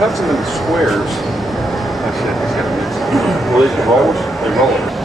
cuts them in squares. I said, well, they can roll. They roll it.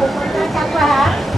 một mình ra chăng hả?